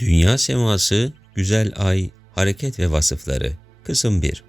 Dünya seması, güzel ay, hareket ve vasıfları. Kısım 1.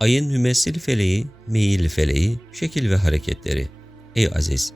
Ayın mümessil feleği, meyil feleği, şekil ve hareketleri. Ey aziz!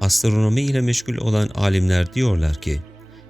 Astronomi ile meşgul olan alimler diyorlar ki,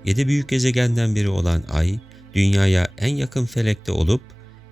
yedi büyük gezegenden biri olan ay, dünyaya en yakın felekte olup,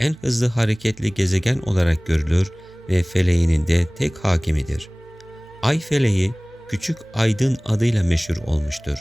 en hızlı hareketli gezegen olarak görülür ve feleğinin de tek hakimidir. Ay feleği, küçük aydın adıyla meşhur olmuştur.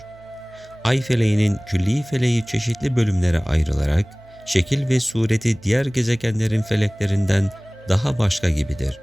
Ay feleğinin külli feleği çeşitli bölümlere ayrılarak şekil ve sureti diğer gezegenlerin feleklerinden daha başka gibidir.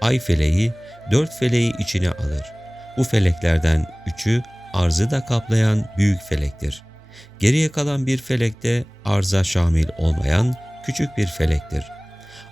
Ay feleği dört feleği içine alır. Bu feleklerden üçü arzı da kaplayan büyük felektir. Geriye kalan bir felekte arza şamil olmayan küçük bir felektir.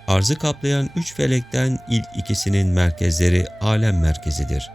Arzı kaplayan üç felekten ilk ikisinin merkezleri alem merkezidir.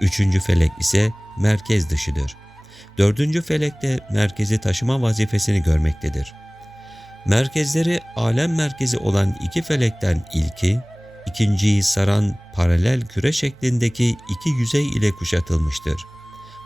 Üçüncü felek ise merkez dışıdır. Dördüncü felekte merkezi taşıma vazifesini görmektedir. Merkezleri alem merkezi olan iki felekten ilki, ikinciyi saran paralel küre şeklindeki iki yüzey ile kuşatılmıştır.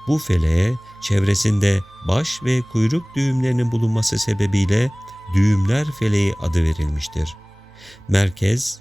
Bu feleğe çevresinde baş ve kuyruk düğümlerinin bulunması sebebiyle düğümler feleği adı verilmiştir. Merkez,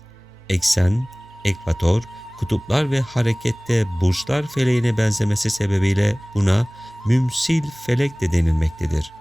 eksen, ekvator, kutuplar ve harekette burçlar feleğine benzemesi sebebiyle buna mümsil felek de denilmektedir.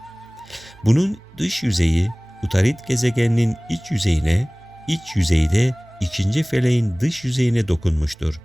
Bunun dış yüzeyi Utarit gezegeninin iç yüzeyine, iç yüzeyde ikinci feleğin dış yüzeyine dokunmuştur.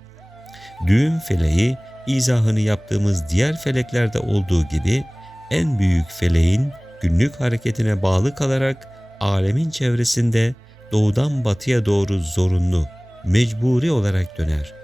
Düğüm feleği izahını yaptığımız diğer feleklerde olduğu gibi en büyük feleğin günlük hareketine bağlı kalarak alemin çevresinde doğudan batıya doğru zorunlu, mecburi olarak döner.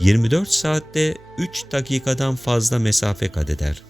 24 saatte 3 dakikadan fazla mesafe kat eder.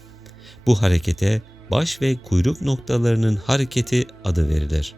Bu harekete baş ve kuyruk noktalarının hareketi adı verilir.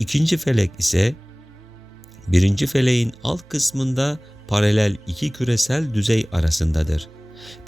İkinci felek ise birinci feleğin alt kısmında paralel iki küresel düzey arasındadır.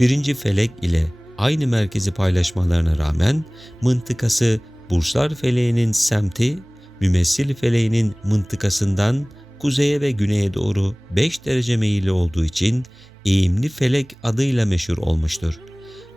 Birinci felek ile aynı merkezi paylaşmalarına rağmen mıntıkası burçlar feleğinin semti, mümessil feleğinin mıntıkasından kuzeye ve güneye doğru 5 derece meyilli olduğu için eğimli felek adıyla meşhur olmuştur.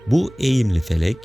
Bu eğimli felek,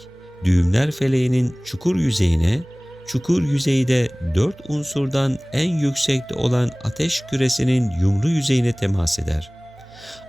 düğümler feleğinin çukur yüzeyine, çukur yüzeyde dört unsurdan en yüksekte olan ateş küresinin yumru yüzeyine temas eder.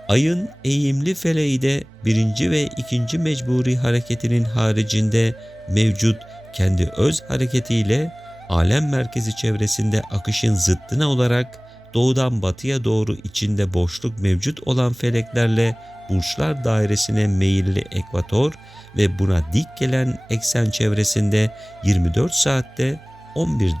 Ayın eğimli feleği de birinci ve ikinci mecburi hareketinin haricinde mevcut kendi öz hareketiyle alem merkezi çevresinde akışın zıttına olarak doğudan batıya doğru içinde boşluk mevcut olan feleklerle burçlar dairesine meyilli ekvator ve buna dik gelen eksen çevresinde 24 saatte 11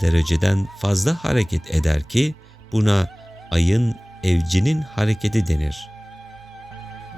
dereceden fazla hareket eder ki buna ayın evcinin hareketi denir.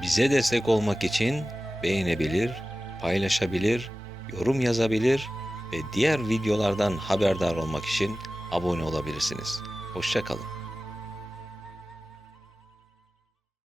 Bize destek olmak için beğenebilir, paylaşabilir, yorum yazabilir ve diğer videolardan haberdar olmak için abone olabilirsiniz. Hoşçakalın.